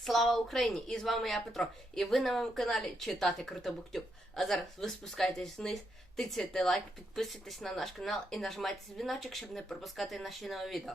Слава Україні! І з вами я Петро. І ви на моєму каналі читати Круто Буктюб. А зараз ви спускаєтесь вниз, тицяйте лайк, підписуйтесь на наш канал і нажимайте дзвіночок, щоб не пропускати наші нові відео.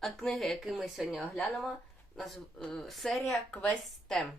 А книги, які ми сьогодні оглянемо, назв... е, серія Квестем.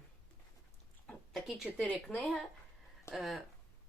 Такі чотири книги е,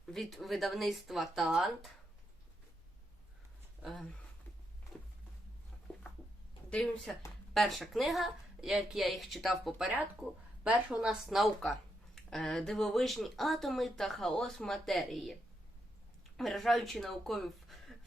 від видавництва Талант. Е, Дивимося. Перша книга, як я їх читав по порядку. Перша у нас наука. Е, Дивовижні атоми та хаос матерії. Вражаючі наукові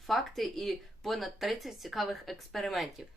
факти і понад 30 цікавих експериментів.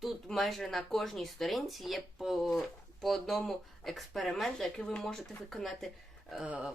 Тут майже на кожній сторінці є по, по одному експерименту, який ви можете виконати е,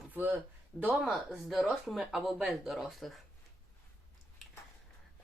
вдома з дорослими або без дорослих.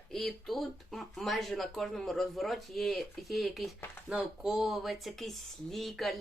І тут майже на кожному розвороті є, є якийсь науковець, якийсь лікар,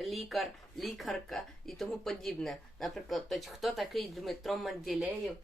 лікар, лікарка і тому подібне. Наприклад, ось хто такий Дмитро Манділеєв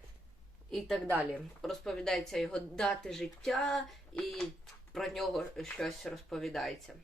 і так далі. Розповідається його дати життя і про нього щось розповідається.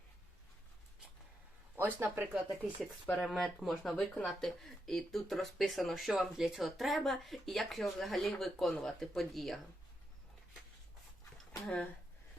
Ось, наприклад, якийсь експеримент можна виконати, і тут розписано, що вам для цього треба і як його взагалі виконувати по діях. Е,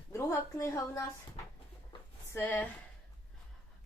Друга книга в нас це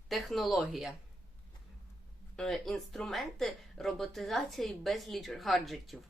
технологія. Е, Інструменти роботизації безліч гаджетів.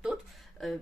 Тут, е,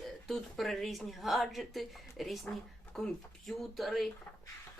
е, тут про різні гаджети, різні комп'ютери.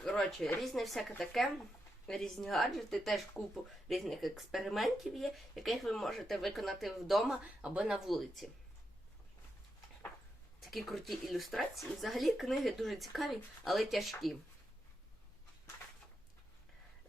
Коротше, різне всяке таке. Різні гаджети, теж купу різних експериментів є, яких ви можете виконати вдома або на вулиці такі круті ілюстрації. Взагалі книги дуже цікаві, але тяжкі.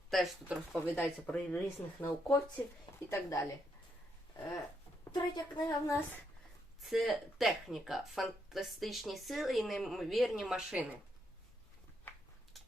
Теж тут розповідається про різних науковців і так далі. Е, Третя книга в нас це техніка, фантастичні сили і неймовірні машини.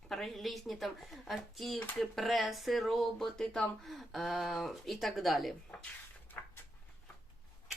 Про різні там автівки, преси, роботи там е, і так далі.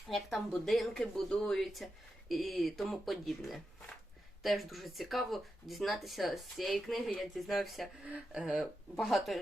Як там будинки будуються і тому подібне. Теж дуже цікаво дізнатися з цієї книги. Я дізнався е, багато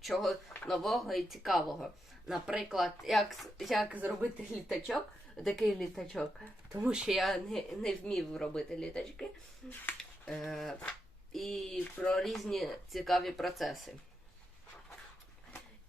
чого нового і цікавого. Наприклад, як, як зробити літачок, такий літачок, тому що я не, не вмів робити літачки. Е, і про різні цікаві процеси.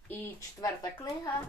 І четверта книга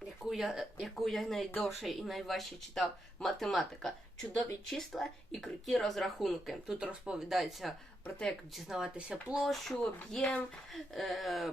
яку я, яку я найдовше і найважче читав, математика. Чудові числа і круті розрахунки. Тут розповідається про те, як дізнаватися площу, об'єм, е,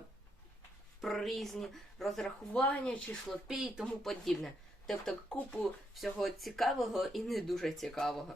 про різні розрахування, числопій і тому подібне. Тобто купу всього цікавого і не дуже цікавого.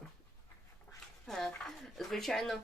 Е, Звичайно,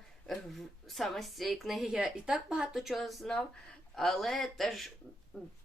саме з цієї книги я і так багато чого знав, але теж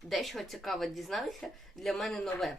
дещо цікаве дізнався для мене нове.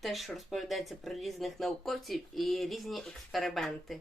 Теж розповідається про різних науковців і різні експерименти.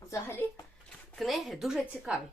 Взагалі, книги дуже цікаві.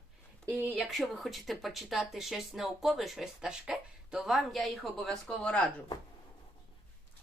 І якщо ви хочете почитати щось наукове, щось тяжке, то вам я їх обов'язково раджу.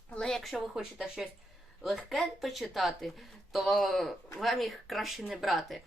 Але якщо ви хочете щось легке почитати, то вам їх краще не брати.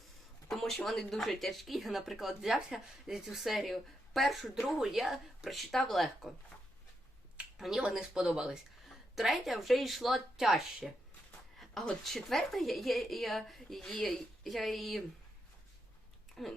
Тому що вони дуже тяжкі. Я, наприклад, взявся за цю серію. Першу, другу я прочитав легко. Мені вони сподобались. Третя вже йшло тяжче. А от четверта я, я, я, я, я її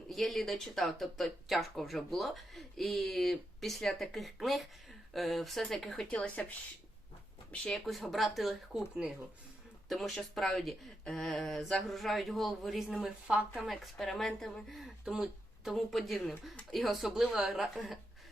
єлі дочитав, тобто тяжко вже було. І після таких книг е, все-таки хотілося б ще якусь обрати легку книгу. Тому що справді е, загружають голову різними фактами, експериментами, тому, тому подібним. І особливо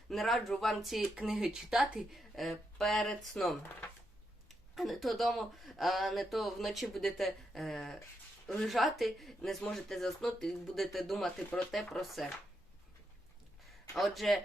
не раджу вам ці книги читати е, перед сном. Не то дому, а не то вночі будете е, лежати, не зможете заснути і будете думати про те, про все. Отже,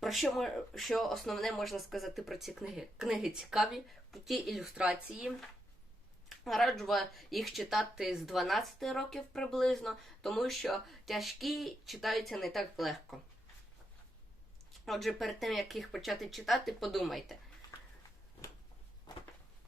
про що, мо- що основне можна сказати про ці книги? Книги цікаві, круті ілюстрації. Раджу їх читати з 12 років приблизно, тому що тяжкі читаються не так легко. Отже, перед тим як їх почати читати, подумайте.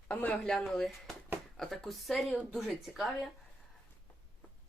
А ми оглянули таку серію, дуже цікаві.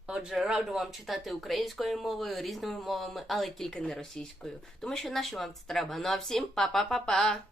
Отже, раджу вам читати українською мовою, різними мовами, але тільки не російською. Тому що нащо вам це треба? Ну а всім па-па-па-па!